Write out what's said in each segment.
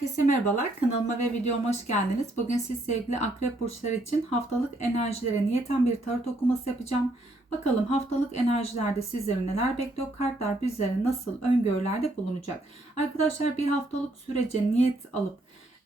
Herkese merhabalar. Kanalıma ve videoma hoş geldiniz. Bugün siz sevgili akrep burçları için haftalık enerjilere niyeten bir tarot okuması yapacağım. Bakalım haftalık enerjilerde sizleri neler bekliyor? Kartlar bizlere nasıl öngörülerde bulunacak? Arkadaşlar bir haftalık sürece niyet alıp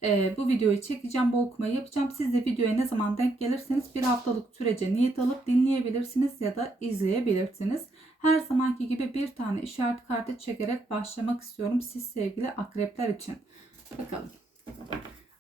e, bu videoyu çekeceğim. Bu okumayı yapacağım. Siz de videoya ne zaman denk gelirseniz bir haftalık sürece niyet alıp dinleyebilirsiniz ya da izleyebilirsiniz. Her zamanki gibi bir tane işaret kartı çekerek başlamak istiyorum siz sevgili akrepler için. Bakalım.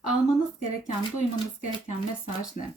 Almanız gereken, duymanız gereken mesaj ne?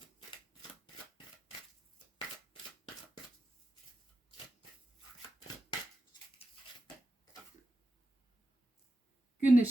Gün.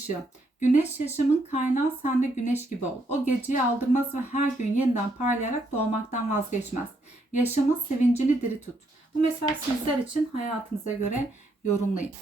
Güneş yaşamın kaynağı sen de güneş gibi ol. O geceyi aldırmaz ve her gün yeniden parlayarak doğmaktan vazgeçmez. Yaşamın sevincini diri tut. Bu mesaj sizler için hayatınıza göre yorumlayın.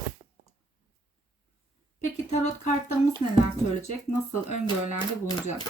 Peki tarot kartlarımız neler söyleyecek? Nasıl öngörülerde bulunacak?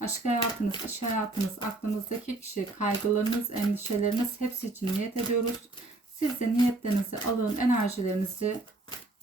Aşk hayatınız, iş hayatınız, aklınızdaki kişi, kaygılarınız, endişeleriniz hepsi için niyet ediyoruz. Siz de niyetlerinizi alın, enerjilerinizi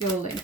yollayın.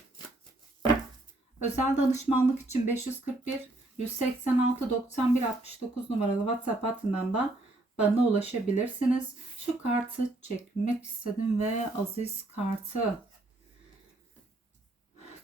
Özel danışmanlık için 541 186 91 69 numaralı WhatsApp hattından da bana ulaşabilirsiniz. Şu kartı çekmek istedim ve aziz kartı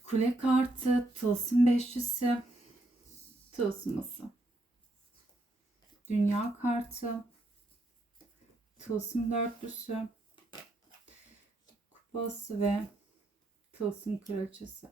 Kule kartı, tılsım beşlisi, tılsıması. Dünya kartı, tılsım dörtlüsü, kupası ve tılsım kraliçesi.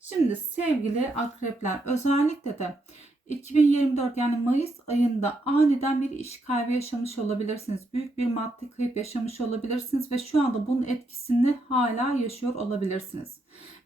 Şimdi sevgili akrepler özellikle de 2024 yani Mayıs ayında aniden bir iş kaybı yaşamış olabilirsiniz. Büyük bir maddi kayıp yaşamış olabilirsiniz ve şu anda bunun etkisini hala yaşıyor olabilirsiniz.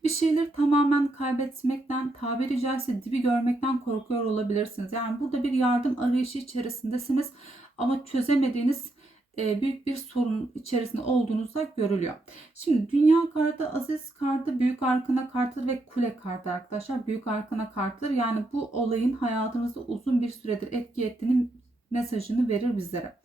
Bir şeyleri tamamen kaybetmekten, tabiri caizse dibi görmekten korkuyor olabilirsiniz. Yani burada bir yardım arayışı içerisindesiniz ama çözemediğiniz büyük bir sorun içerisinde olduğunuzda görülüyor. Şimdi dünya kartı, aziz kartı, büyük arkana kartı ve kule kartı arkadaşlar. Büyük arkana kartıdır. Yani bu olayın hayatınızda uzun bir süredir etki ettiğini mesajını verir bizlere.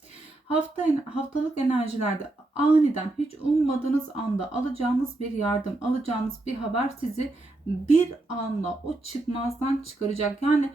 Hafta, haftalık enerjilerde aniden hiç ummadığınız anda alacağınız bir yardım, alacağınız bir haber sizi bir anda o çıkmazdan çıkaracak. Yani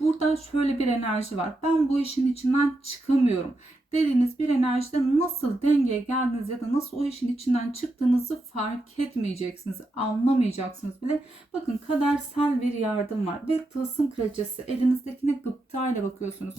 burada şöyle bir enerji var. Ben bu işin içinden çıkamıyorum dediğiniz bir enerjide nasıl dengeye geldiniz ya da nasıl o işin içinden çıktığınızı fark etmeyeceksiniz. Anlamayacaksınız bile. Bakın kadersel bir yardım var. Ve tılsım kraliçesi elinizdekine gıptayla bakıyorsunuz.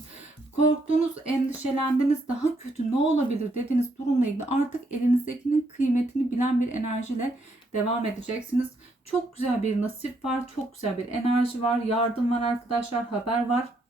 Korktuğunuz, endişelendiğiniz, daha kötü ne olabilir dediğiniz durumla ilgili artık elinizdekinin kıymetini bilen bir enerjiyle devam edeceksiniz. Çok güzel bir nasip var. Çok güzel bir enerji var. Yardım var arkadaşlar. Haber var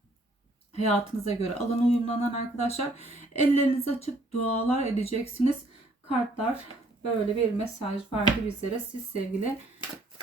hayatınıza göre alana uyumlanan arkadaşlar ellerinizi açıp dualar edeceksiniz. Kartlar böyle bir mesaj verdi bizlere siz sevgili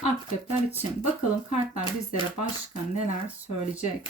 akrepler için. Bakalım kartlar bizlere başka neler söyleyecek.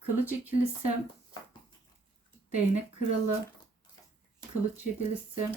Kılıç ikilisi, değnek kralı, kılıç yedilisi,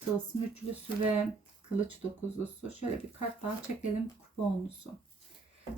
tılsım üçlüsü ve kılıç dokuzlusu. Şöyle bir kart daha çekelim. Kupa onlusu.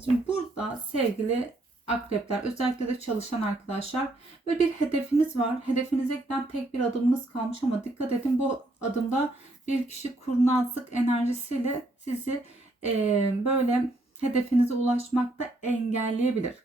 Şimdi burada sevgili akrepler özellikle de çalışan arkadaşlar böyle bir hedefiniz var. Hedefinize giden tek bir adımınız kalmış ama dikkat edin bu adımda bir kişi kurnazlık enerjisiyle sizi e, böyle hedefinize ulaşmakta engelleyebilir.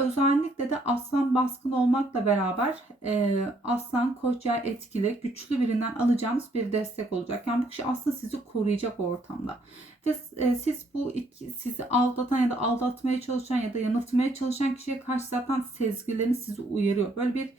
Özellikle de aslan baskın olmakla beraber e, aslan koç ya etkili güçlü birinden alacağınız bir destek olacak. Yani bu kişi aslında sizi koruyacak ortamda. Ve e, siz bu iki, sizi aldatan ya da aldatmaya çalışan ya da yanıltmaya çalışan kişiye karşı zaten sezgileriniz sizi uyarıyor. Böyle bir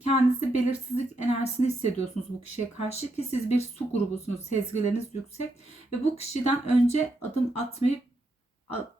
kendinizi belirsizlik enerjisini hissediyorsunuz bu kişiye karşı ki siz bir su grubusunuz. Sezgileriniz yüksek ve bu kişiden önce adım atmayı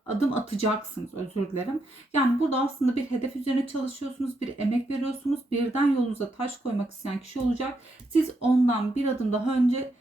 adım atacaksınız özür dilerim. Yani burada aslında bir hedef üzerine çalışıyorsunuz, bir emek veriyorsunuz. Birden yolunuza taş koymak isteyen kişi olacak. Siz ondan bir adım daha önce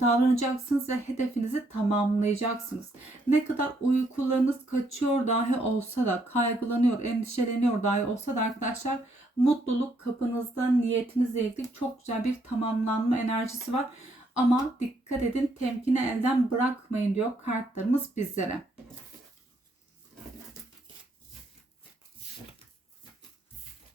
davranacaksınız ve hedefinizi tamamlayacaksınız. Ne kadar uykularınız kaçıyor dahi olsa da, kaygılanıyor, endişeleniyor dahi olsa da arkadaşlar mutluluk kapınızda niyetinizle ilgili çok güzel bir tamamlanma enerjisi var. Ama dikkat edin temkini elden bırakmayın diyor kartlarımız bizlere.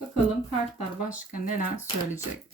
Bakalım kartlar başka neler söyleyecek.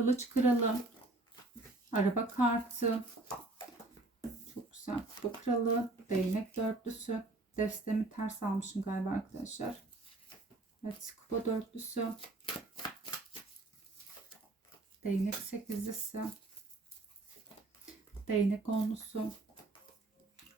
Kılıç kralı. Araba kartı. Çok güzel. Kupa kralı. Değnek dörtlüsü. Destemi ters almışım galiba arkadaşlar. Evet. Kupa dörtlüsü. Değnek sekizlisi. Değnek onlusu.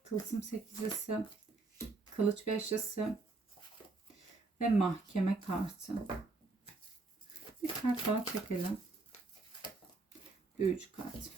Tılsım sekizlisi. Kılıç beşlisi. Ve mahkeme kartı. Bir kart daha çekelim. Büyücü kart.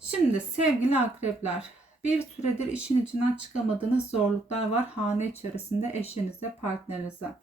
Şimdi sevgili akrepler bir süredir işin içinden çıkamadığınız zorluklar var hane içerisinde eşinize, partnerinize.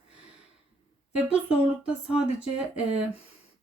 Ve bu zorlukta sadece e,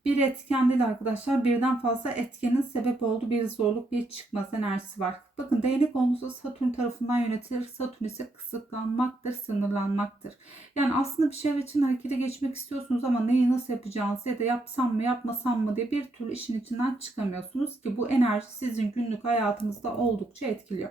bir etken değil arkadaşlar. Birden fazla etkenin sebep olduğu bir zorluk, bir çıkmaz enerjisi var. Bakın değnek konusu Satürn tarafından yönetilir. Satürn ise kısıtlanmaktır, sınırlanmaktır. Yani aslında bir şey için harekete geçmek istiyorsunuz ama neyi nasıl yapacağınızı ya da yapsam mı yapmasam mı diye bir türlü işin içinden çıkamıyorsunuz ki bu enerji sizin günlük hayatınızda oldukça etkiliyor.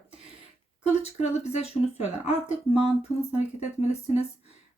Kılıç kralı bize şunu söyler. Artık mantığınız hareket etmelisiniz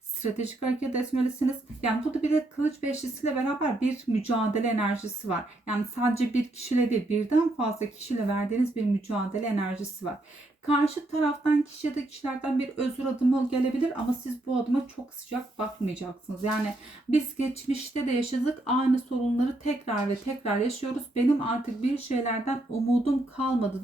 stratejik hareket etmelisiniz. Yani burada bir de kılıç beşlisiyle beraber bir mücadele enerjisi var. Yani sadece bir kişiyle değil birden fazla kişiyle verdiğiniz bir mücadele enerjisi var. Karşı taraftan kişi ya da kişilerden bir özür adımı gelebilir ama siz bu adıma çok sıcak bakmayacaksınız. Yani biz geçmişte de yaşadık aynı sorunları tekrar ve tekrar yaşıyoruz. Benim artık bir şeylerden umudum kalmadı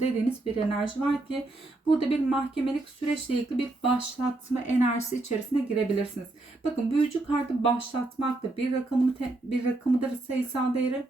dediğiniz bir enerji var ki burada bir mahkemelik süreçle ilgili bir başlatma enerjisi içerisine girebilirsiniz. Bakın büyücü kartı başlatmaktır. Bir rakamını bir rakamıdır sayısal değeri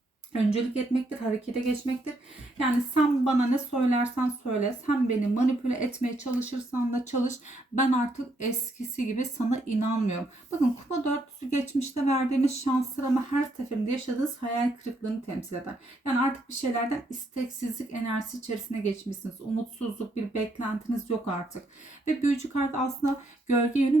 öncelik etmektir, harekete geçmektir. Yani sen bana ne söylersen söyle, sen beni manipüle etmeye çalışırsan da çalış. Ben artık eskisi gibi sana inanmıyorum. Bakın kupa dörtlüsü geçmişte verdiğimiz şanslar ama her seferinde yaşadığınız hayal kırıklığını temsil eder. Yani artık bir şeylerden isteksizlik enerjisi içerisine geçmişsiniz. Umutsuzluk, bir beklentiniz yok artık. Ve büyücü kart aslında gölge yönü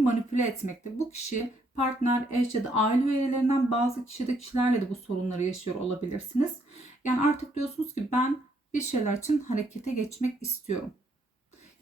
manipüle etmektir. Bu kişi partner, eş ya da aile üyelerinden bazı kişi de kişilerle de bu sorunları yaşıyor olabilirsiniz. Yani artık diyorsunuz ki ben bir şeyler için harekete geçmek istiyorum.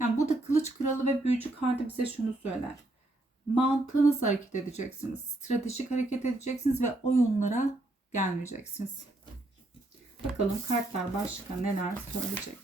Yani bu da kılıç kralı ve büyücü kartı bize şunu söyler. Mantığınız hareket edeceksiniz. Stratejik hareket edeceksiniz ve oyunlara gelmeyeceksiniz. Bakalım kartlar başka neler söyleyecek.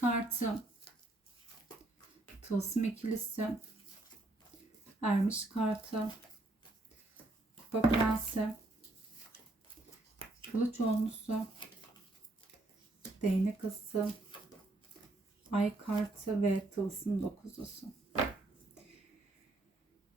Kartı, tılsım ikilisi, ermiş kartı, kupa prensi, kılıç onlusu, değnek ısı, ay kartı ve tılsım dokuzusu.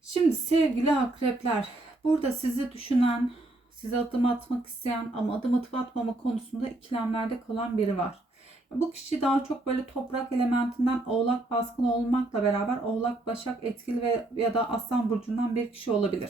Şimdi sevgili akrepler, burada sizi düşünen, size adım atmak isteyen ama adım atıp atmama konusunda ikilemlerde kalan biri var. Bu kişi daha çok böyle toprak elementinden oğlak baskın olmakla beraber oğlak başak etkili ve ya da aslan burcundan bir kişi olabilir.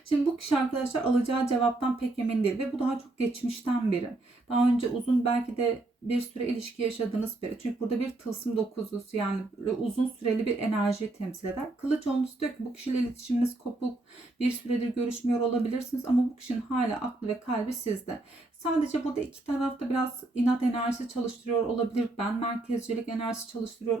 Şimdi bu kişi arkadaşlar alacağı cevaptan pek emin değil ve bu daha çok geçmişten biri. Daha önce uzun belki de bir süre ilişki yaşadığınız biri. Çünkü burada bir tılsım dokuzlusu yani uzun süreli bir enerjiyi temsil eder. Kılıç onlusu diyor ki bu kişiyle iletişiminiz kopuk. Bir süredir görüşmüyor olabilirsiniz ama bu kişinin hala aklı ve kalbi sizde. Sadece burada iki tarafta biraz inat enerjisi çalıştırıyor olabilir. Ben merkezcilik enerjisi çalıştırıyor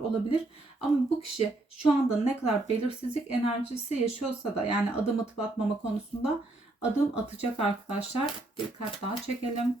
olabilir. Ama bu kişi şu anda ne kadar belirsizlik enerjisi yaşıyorsa da yani adım atıp atmama konusunda adım atacak arkadaşlar. Bir kart daha çekelim.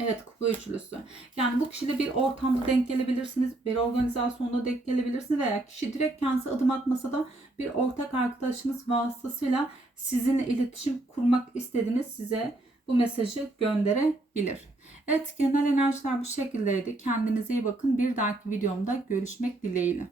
Evet kupa üçlüsü. Yani bu kişiyle bir ortamda denk gelebilirsiniz. Bir organizasyonda denk gelebilirsiniz. Veya kişi direkt kendisi adım atmasa da bir ortak arkadaşınız vasıtasıyla sizinle iletişim kurmak istediğiniz size bu mesajı gönderebilir. Evet genel enerjiler bu şekildeydi. Kendinize iyi bakın. Bir dahaki videomda görüşmek dileğiyle.